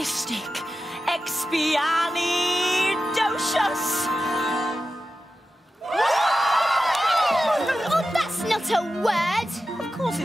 Supercalifragilistic expialidocious.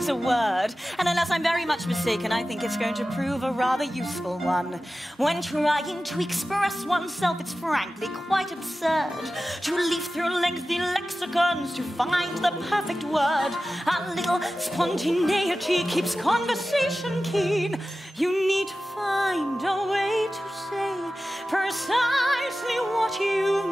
A word, and unless I'm very much mistaken, I think it's going to prove a rather useful one. When trying to express oneself, it's frankly quite absurd to leaf through lengthy lexicons to find the perfect word. A little spontaneity keeps conversation keen. You need to find a way to say precisely what you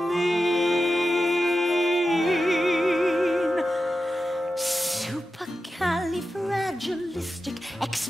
mean.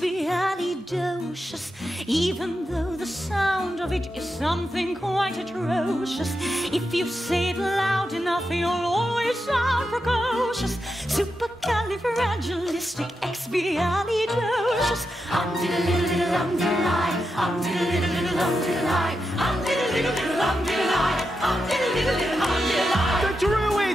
Expialidocious. Even though the sound of it is something quite atrocious, if you say it loud enough, you'll always sound precocious. Supercalifragilistic expialidocious. Um diddle diddle diddle um diddle lie. Um diddle diddle diddle um diddle lie. Um diddle diddle diddle um diddle lie. Um diddle diddle diddle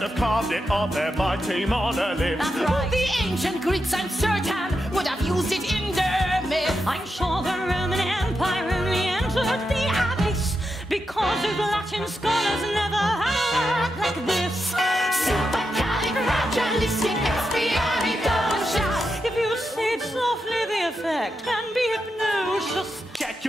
Druids could have carved it on their mighty monoliths. That's right. The ancient Greeks, I'm certain, would have used it in their myth. I'm sure the Roman Empire only entered the abyss because of Latin scholars never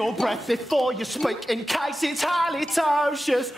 your breath before you speak in case it's highly atrocious.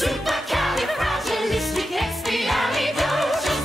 Supercalifragilisticexpialidocious.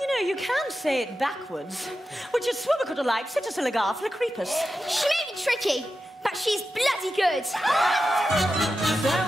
You know, you can say it backwards, which is Swimmercuddle-like, Citusiligarth, Lacrepus. She may be tricky, but she's bloody good. So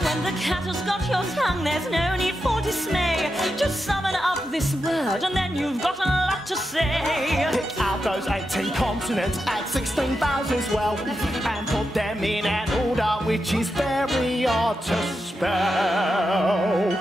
when the cat has got your tongue, there's no need for dismay. Just summon up this word, and then you've got a lot to say. Pick out those 18 consonants, add 16 vowels as well, and put them in an order which is very hard to spell.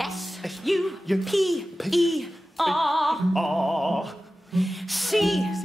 S U P E R R C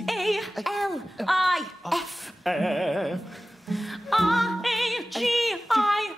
A L I F R A G I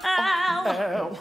L.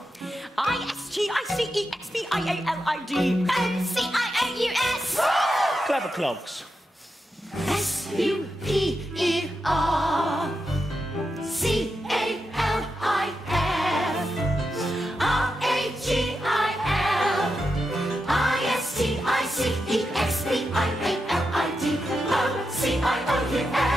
I S T I C E X P I A L I D. C-I-O-U-S. Clever clogs.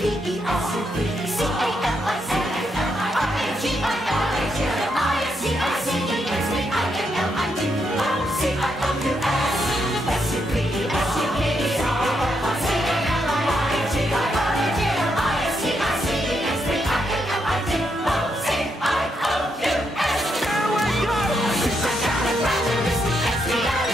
S-U-P-E-R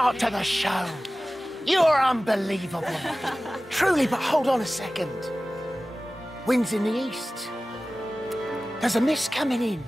start to the show. You're unbelievable. Truly, but hold on a second. Wind's in the east. There's a mist coming in.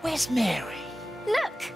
Where's Mary? Look,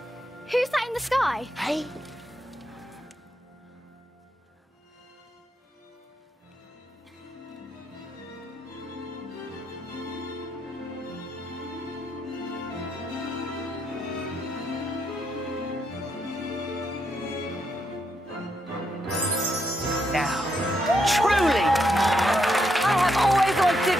who's that in the sky? Hey?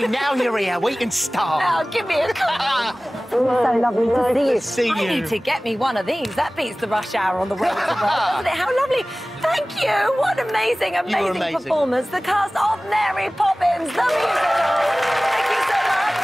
Mary. Now you're here. We can start. Oh, give me a call. so lovely to see you. see I you. need to get me one of these. That beats the rush hour on the road to work, doesn't it? How lovely. Thank you. What amazing, amazing, amazing. performance. The cast of Mary Poppins, the musical. Thank you so much.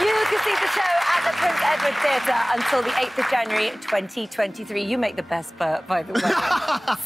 You can see the show at the Prince Edward Theatre until the 8th of January 2023. You make the best Bert, by the way.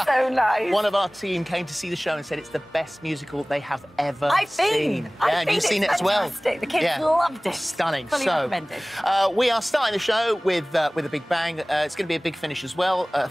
so nice. One of our team came to see the show and said it's the best musical they have ever I've seen. I've yeah, and you've seen it as well. The kids Yeah. loved it. Stunning. Fully so, recommended. uh, we are starting the show with uh, with a big bang. Uh, it's going to be a big finish as well.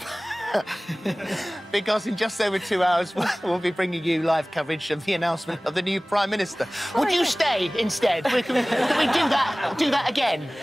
Because in just over two hours we'll be bringing you live coverage of the announcement of the new prime minister. Would you stay instead? Can we, can we do that? Do that again?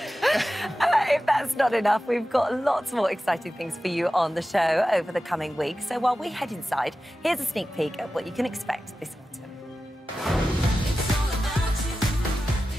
Uh, if that's not enough, we've got lots more exciting things for you on the show over the coming weeks. So while we head inside, here's a sneak peek at what you can expect this autumn.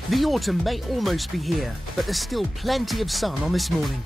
The autumn may almost be here, but there's still plenty of sun on this morning.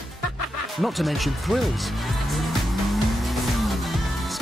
Not to mention thrills.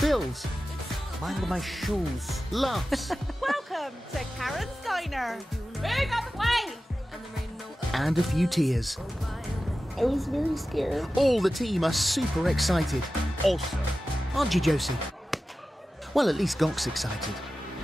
Spills. Mind my shoes. Laughs. Welcome to Karen's Diner. Move out the way! and a few tears. I was very scared. All the team are super excited. Also, Aren't you, Josie? Well, at least Gok's excited.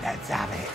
Let's have it.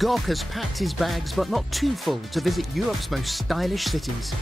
Gok has packed his bags, but not too full, to visit Europe's most stylish cities.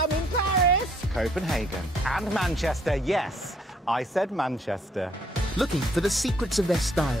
Yeah, baby, I'm in Paris. Copenhagen. And Manchester, yes. I said Manchester. Looking for the secrets of their style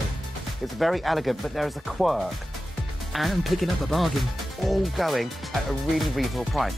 It's very elegant, but there is a quirk. and picking up a bargain. All going at a really reasonable price.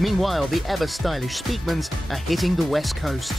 Meanwhile, the ever stylish Speakmans are hitting the West Coast,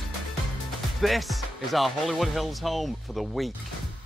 This is our Hollywood Hills home for the week.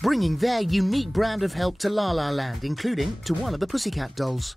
bringing their unique brand of help to La La Land, including to one of the Pussycat dolls.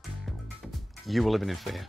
You were living in fear.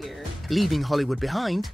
Just scared. Leaving Hollywood behind,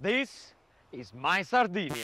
This is my Sardinia.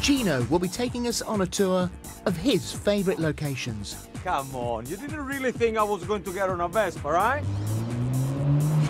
Gino will be taking us on a tour of his favourite locations, Come on, you didn't really think I was going to get on a Vespa, right?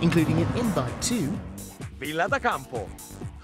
including an invite to, Villa da Campo.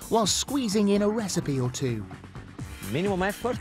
while squeezing in a recipe or two. Minimum effort,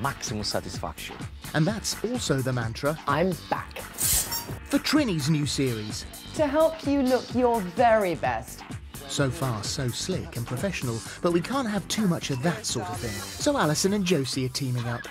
maximum satisfaction. And that's also the mantra I'm back. for Trinny's new series. To help you look your very best. So far, so slick and professional, but we can't have too much of that sort of thing. So Alison and Josie are teaming up.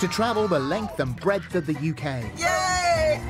To travel the length and breadth of the UK. Yay!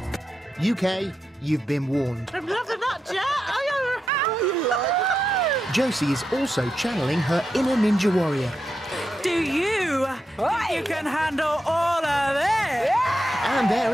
UK, you've been warned. I'm loving that jet. Josie is also channeling her inner ninja warrior. Do you think you can handle all of this?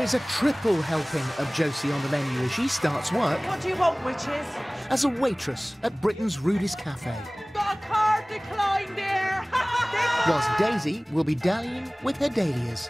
And there is a triple helping of Josie on the menu as she starts work What do you want, witches? as a waitress at Britain's rudest cafe. Got a card declined there. Whilst Daisy will be dallying with her dahlias.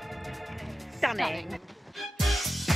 Stunning.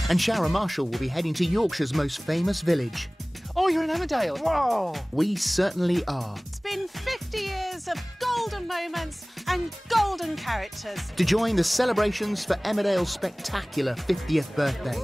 And Sharon Marshall will be heading to Yorkshire's most famous village. oh, you're in Emmerdale. Whoa. We certainly are. It's been 50 years of golden moments and golden characters. To join the celebrations for Emmerdale's spectacular 50th birthday.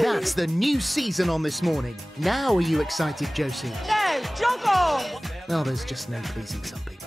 That's the new season on this morning. Now are you excited, Josie? No, joggle. Well, there's just no pleasing some people.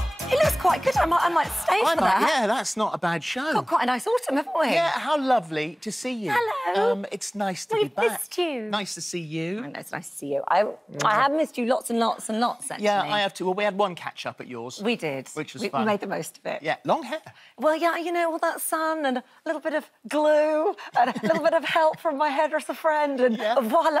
Quite good. I might, I might stay I for might, that. yeah, that's not a bad show. Got quite a nice autumn, haven't we? Yeah, how lovely to see you. Hello. Um, it's nice to We've be back. missed you. Nice to see I you. know, it's nice to see you. I, I have missed you lots and lots and lots, actually. Yeah, I have too. Well, we had one catch up at yours. We did. Which was we, fun. We made the most of it. Yeah, long hair. Well, yeah, you know, all that sun and a little bit of glue and a little bit of help from my hairdresser friend, and voila,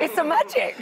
it's a magic.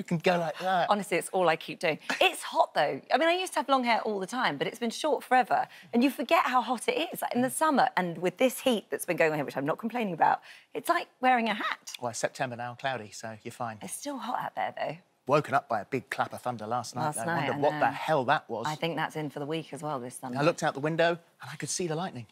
You can go like that. Honestly, it's all I keep doing. It's hot though. I mean, I used to have long hair all the time, but it's been short forever, and you forget how hot it is like in the mm. summer. And with this heat that's been going on here, which I'm not complaining about, it's like wearing a hat. Well, it's September now, cloudy, so you're fine. It's still hot out there though. Woken up by a big clap of thunder last night. Last I night, wonder I what the hell that was. I think that's in for the week as well this summer. I looked out the window and I could see the lightning.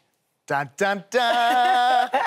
Dun dun dun!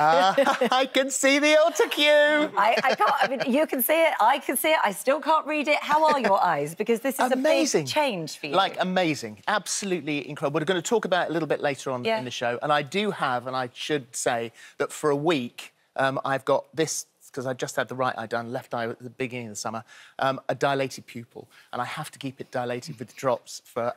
Uh, I can see the autocue. I, I can't. I mean, you can see it. I can see it. I still can't read it. How are your eyes? Because this is amazing a big change for you. Like amazing, absolutely incredible. We're going to talk about it a little bit later on Yeah. in the show, and I do have, and I should say that for a week um, I've got this because I just had the right eye done, left eye at the beginning of the summer, um, a dilated pupil, and I have to keep it dilated with drops for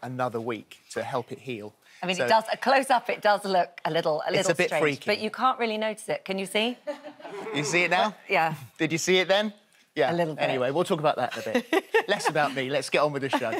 another week to help it heal. I mean, So- it does. A close up, it does look a little, a little It's a bit strange, freaky. but you can't really notice it. Can you see? You see it now? Yeah. Did you see it then? Yeah. A little bit. Anyway, we'll talk about that in a bit. Less about me. Let's get on with the show.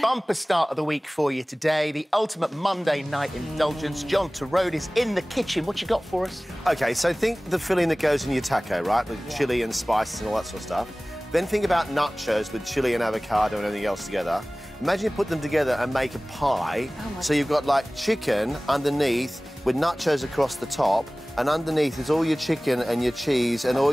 Bumper start of the week for you today. The ultimate Monday night indulgence. John Torode is in the kitchen. What you got for us? Okay, so think the filling that goes in your taco, right? With chili and spices and all that sort of stuff. Then think about nachos with chili and avocado and everything else together. Imagine you put them together and make a pie. Oh so you've got like chicken underneath with nachos across the top, and underneath is all your chicken and your cheese and all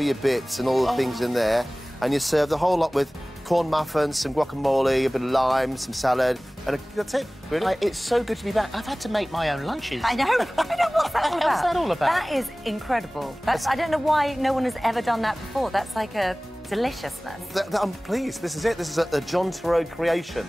your bits and all the things oh. in there. And you serve the whole lot with corn muffins, some guacamole, a bit of lime, some salad, and a, that's it. Really? I- it's so good to be back. I've had to make my own lunches. I know. I know what's that all about. What's that all about? That is incredible. That's, I don't know why no one has ever done that before. That's like a deliciousness. Th- th- I'm um, pleased. This is it. This is a, a John Torode creation.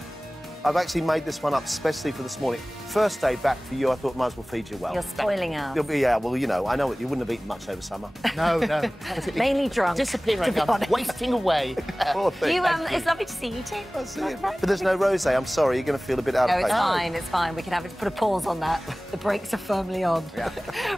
I've actually made this one up especially for this morning. First day back for you, I thought might as well feed you well. You're spoiling us. You'll be, yeah, well, you know, I know it. You wouldn't have eaten much over summer. No, no. Mainly drunk. Disappearing, to be I'm honest. wasting away. Poor thing. You, um, Thank it's lovely to see you too. But there's no rosé. I'm sorry. You're going to feel a bit out No, of it's fine, it's fine. We can have it, put a pause on that. The brakes are firmly on.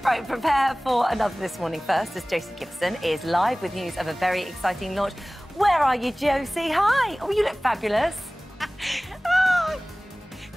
right, prepare for another this morning first, as Josie Gibson is live with news of a very exciting launch. Where are you, Josie? Hi. Oh, you look fabulous.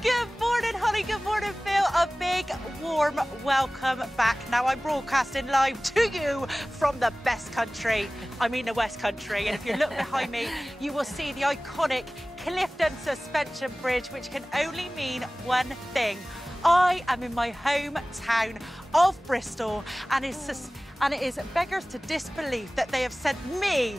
Good morning, Holly. Good morning, Phil. A big, warm welcome back. Now I'm broadcasting live to you from the best country. I mean the West Country. And if you look behind me, you will see the iconic Clifton Suspension Bridge, which can only mean one thing. I am in my hometown of Bristol, and it's sus- and it is beggars to disbelief that they have sent me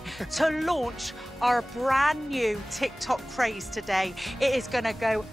to launch our brand new TikTok craze today. It is going to go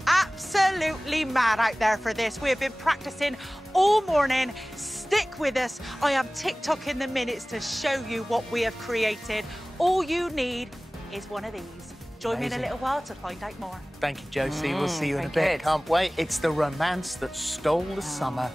absolutely mad out there for this. We have been practicing all morning. Stick with us. I am TikTok in the minutes to show you what we have created. All you need is one of these. Join me in a little while to find out more. Thank you, Josie. we'll Mm, see you in a bit. good. Can't wait. It's the romance that stole the summer.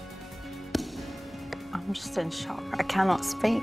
I'm just in shock. I cannot speak.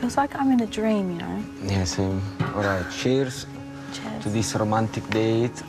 Feels like I'm in a dream, you know? Yes, um, all right. Cheers, Cheers. to this romantic date,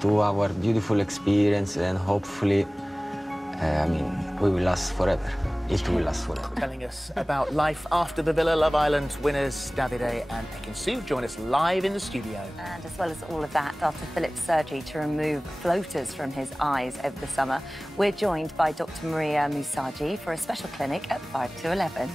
to our beautiful experience, and hopefully, uh, I mean, we will last forever. It will last forever. Telling us about life after the Villa Love Island winners, Davide and Ekin join us live in the studio. And as well as all of that, after Phillip's surgery to remove floaters from his eyes over the summer, we're joined by Dr. Maria Musagi for a special clinic at 5 to 11.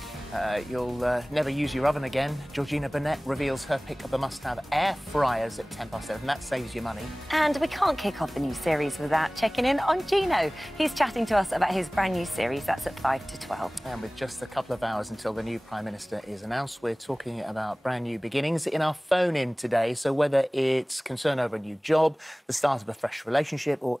Uh, you'll uh, never use your oven again. Georgina Burnett reveals her pick of the must-have air fryers at 10 past 7. That saves you money. And we can't kick off the new series without checking in on Gino. He's chatting to us about his brand new series. That's at 5 to 12. And with just a couple of hours until the new Prime Minister is announced, we're talking about brand new beginnings in our phone in today. So, whether it's concern over a new job, the start of a fresh relationship, or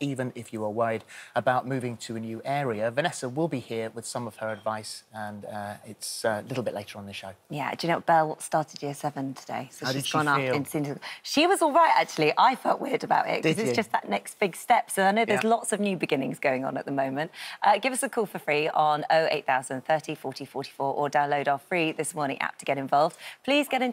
even if you are worried about moving to a new area, Vanessa will be here with some of her advice, and uh, it's uh, a little bit later on the show. Yeah, do you know Belle started year seven today? So How she's she gone up in senior. She was all right, actually. I felt weird about it because it's just that next big step. So I know there's Yeah. lots of new beginnings going on at the moment. Uh, give us a call for free on 08000 30 40 44 or download our free This Morning app to get involved. Please get in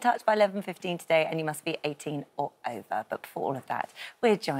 touch by 11.15 today and you must be 18 or over. But before all of that, we're joined